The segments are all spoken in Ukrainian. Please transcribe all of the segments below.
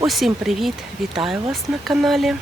Усім привіт! Вітаю вас на каналі.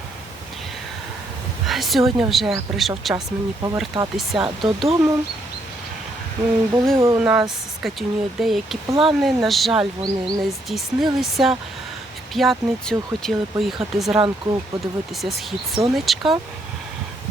Сьогодні вже прийшов час мені повертатися додому. Були у нас з Катюнею деякі плани, на жаль, вони не здійснилися. В п'ятницю хотіли поїхати зранку подивитися схід сонечка.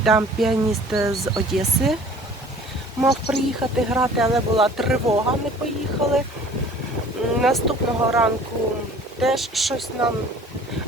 Там піаніст з Одеси мав приїхати грати, але була тривога, не поїхали. Наступного ранку теж щось нам.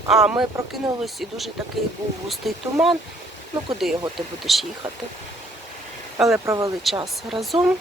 А ми прокинулись і дуже такий був густий туман. Ну куди його ти будеш їхати? Але провели час разом.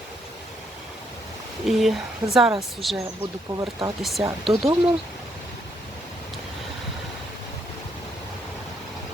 І зараз вже буду повертатися додому.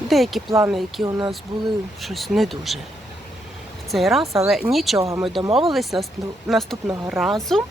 Деякі плани, які у нас були, щось не дуже в цей раз, але нічого, ми домовились наступного разу.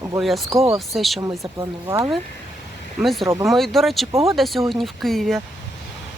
Обов'язково все, що ми запланували, ми зробимо. І, до речі, погода сьогодні в Києві.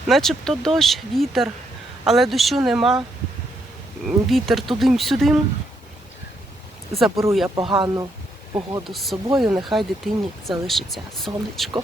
Начебто дощ, вітер, але дощу нема. Вітер туди-сюди. Заберу я погану погоду з собою, нехай дитині залишиться сонечко.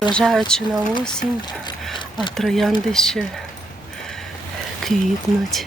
Зважаючи на осінь, а троянди ще квітнуть.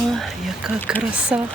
О, яка краса.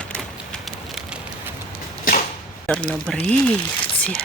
Чорнобривці.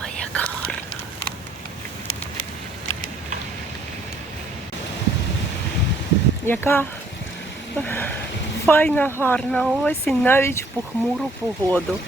Ой, як гарно. Яка файна, гарна осінь навіть в похмуру погоду.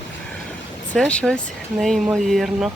Це щось неймовірно.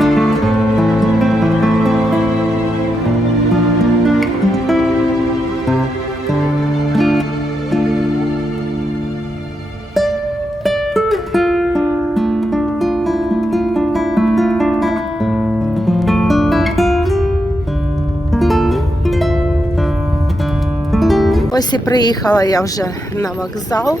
Ось і приїхала я вже на вокзал.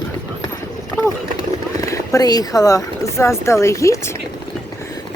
Приїхала заздалегідь,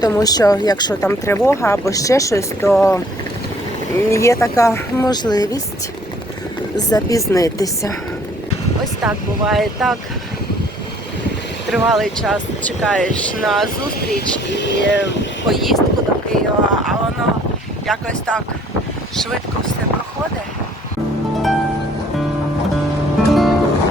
тому що якщо там тривога або ще щось, то є така можливість запізнитися. Ось так буває так. Тривалий час чекаєш на зустріч і поїздку до Києва, а воно якось так швидко все проходить.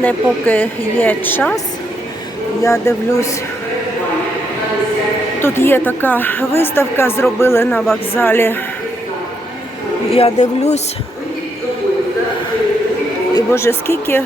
Мене поки є час, я дивлюсь. Тут є така виставка, зробили на вокзалі. Я дивлюсь. І боже, скільки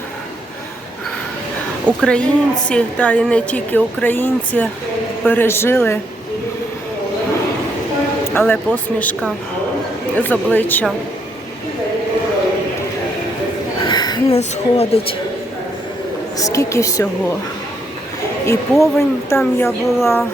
українці, та і не тільки українці пережили, але посмішка з обличчя не сходить. Скільки всього. І повень там я була,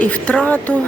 і втрату,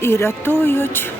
і рятують.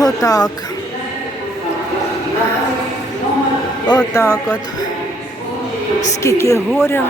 Отак. Отак от. Скільки горя.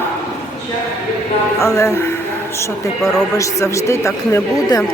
Але що ти поробиш, завжди так не буде.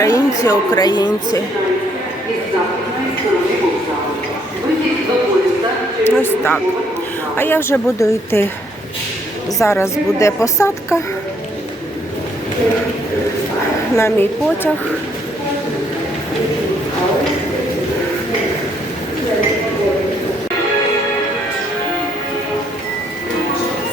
Українці, українці. Ось так. А я вже буду йти. Зараз буде посадка на мій потяг.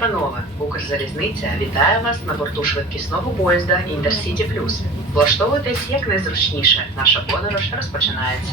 Пані та панове, Укрзалізниця вітає вас на борту швидкісного поїзда Інтерсіті Плюс. Влаштовуйтесь якнайзручніше. Наша подорож розпочинається.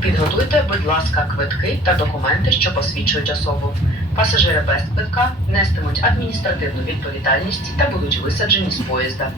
Підготуйте, будь ласка, квитки та документи, що посвідчують особу. Пасажири без квитка нестимуть адміністративну відповідальність та будуть висаджені з поїзда.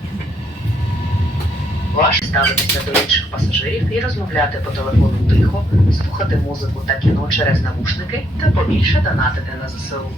Ваше ставитися до інших пасажирів і розмовляти по телефону тихо, слухати музику та кіно через навушники та побільше донатити на ЗСУ.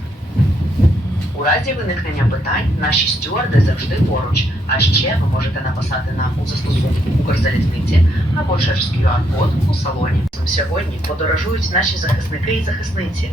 У разі виникнення питань наші стюарди завжди поруч. А ще ви можете написати нам у застосунку Укрзалізниці або через QR-код у салоні. Сьогодні подорожують наші захисники і захисниці,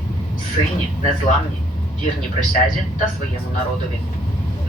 сильні, незламні, вірні присязі та своєму народові.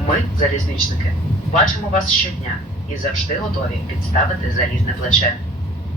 Ми, залізничники, бачимо вас щодня і завжди готові підставити залізне плече.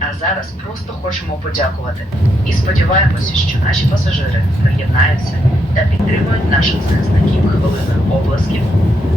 А зараз просто хочемо подякувати і сподіваємося, що наші пасажири приєднаються та підтримують наших захисників хвилиною обласків,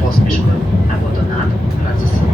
посмішкою або донатом на ЗСУ.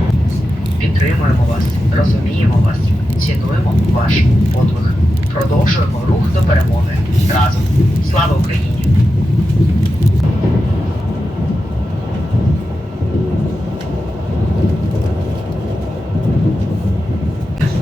Підтримуємо вас, розуміємо вас, цінуємо ваш подвиг. Продовжуємо рух до перемоги разом. Слава Україні!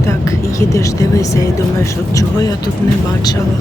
Так, їдеш, дивися і думаєш, от чого я тут не бачила.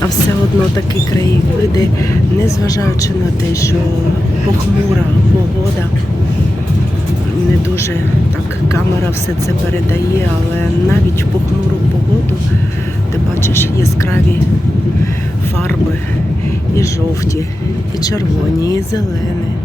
А все одно такі краєвиди, незважаючи на те, що похмура погода, не дуже так камера все це передає, але навіть в похмуру погоду ти бачиш яскраві фарби, і жовті, і червоні, і зелені.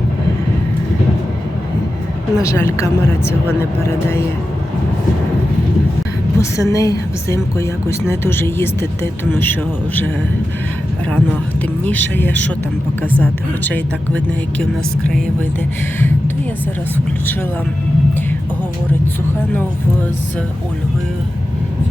На жаль, камера цього не передає. Восени взимку якось не дуже їздити, тому що вже рано темнішає, що там показати, хоча і так видно, які у нас краєвиди. То я зараз включила, говорить Суханов з Ольгою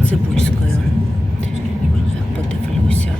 Цибульською. Подивлюся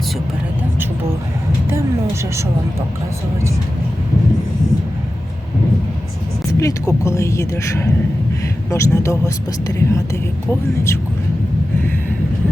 цю передачу, бо темно вже що вам показувати. Влітку, коли їдеш, можна довго спостерігати віконечку.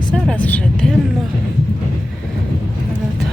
Зараз вже темно. От.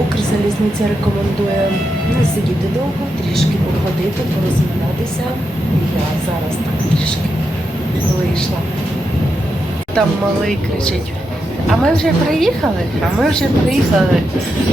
Укрзалізниця рекомендує не сидіти довго, трішки походити, порозминатися. Я зараз так трішки вийшла. Там малий кричить. А ми вже приїхали? А ми вже приїхали.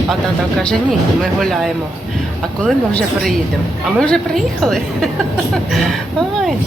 А тато каже, ні, ми гуляємо. А коли ми вже приїдемо? А ми вже приїхали? Ой,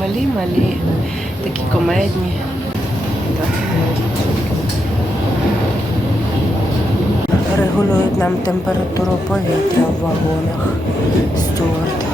малі, малі, такі комедні. Регулюють нам температуру повітря в вагонах. Стюарт.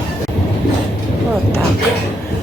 Отак.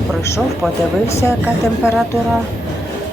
Пройшов, подивився, яка температура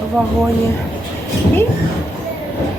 в вагоні. І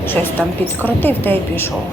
щось там підкрутив та й пішов.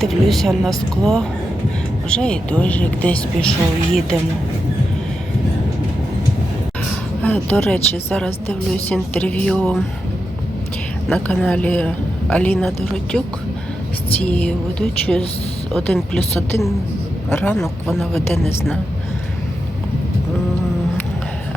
Дивлюся на скло, вже і дощик десь пішов, їдемо. До речі, зараз дивлюсь інтерв'ю на каналі Аліна Доротюк з цією ведучою з 1 плюс 1 ранок вона веде, не знаю.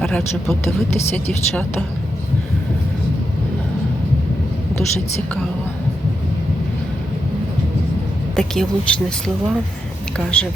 Раджу подивитися, дівчата. Дуже цікаво. Такі влучні слова каже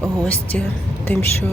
гостя, тим, що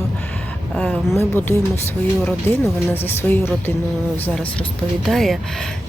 ми будуємо свою родину, вона за свою родину зараз розповідає.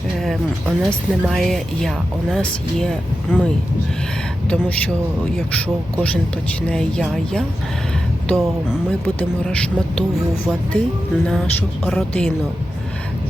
Е, У нас немає я, у нас є ми. Тому що якщо кожен почне я, я, то ми будемо розшматовувати нашу родину.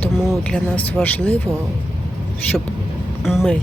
Тому для нас важливо, щоб ми,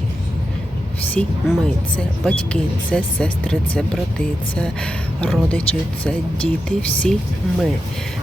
всі ми, це батьки, це сестри, це брати, це родичі, це діти, всі ми.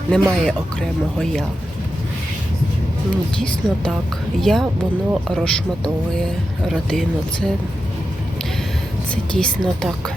Немає окремого я. Ну, Дійсно так. Я воно розшматовує родину. Це, це дійсно так.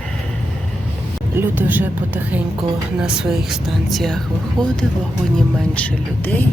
Люди вже потихеньку на своїх станціях виходять, вагоні менше людей.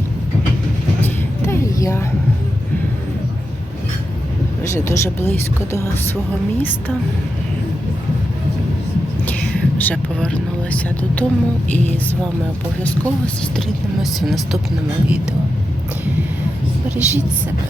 Та й я Вже дуже близько до свого міста. Вже повернулася додому і з вами обов'язково зустрінемось в наступному відео. Бережіть себе.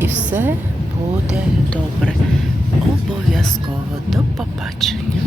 І все буде добре. Обов'язково. До побачення.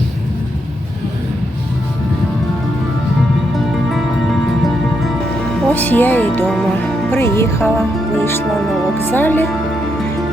Ось я і вдома. Приїхала, вийшла на вокзалі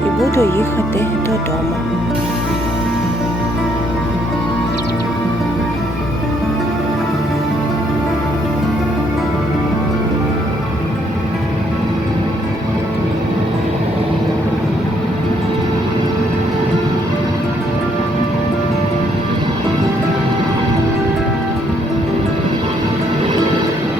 і буду їхати додому.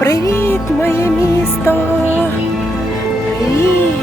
Привіт, моє місто! Привіт!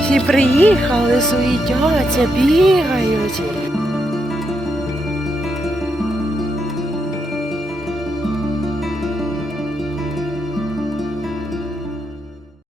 Всі приїхали, суетяться, бігають.